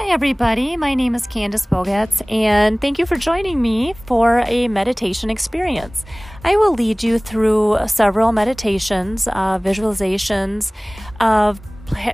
Hi, everybody. My name is Candace Bogatz, and thank you for joining me for a meditation experience. I will lead you through several meditations, uh, visualizations of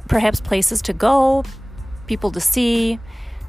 perhaps places to go, people to see,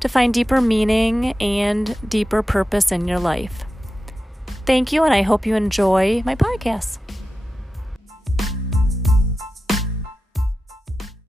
to find deeper meaning and deeper purpose in your life. Thank you, and I hope you enjoy my podcast.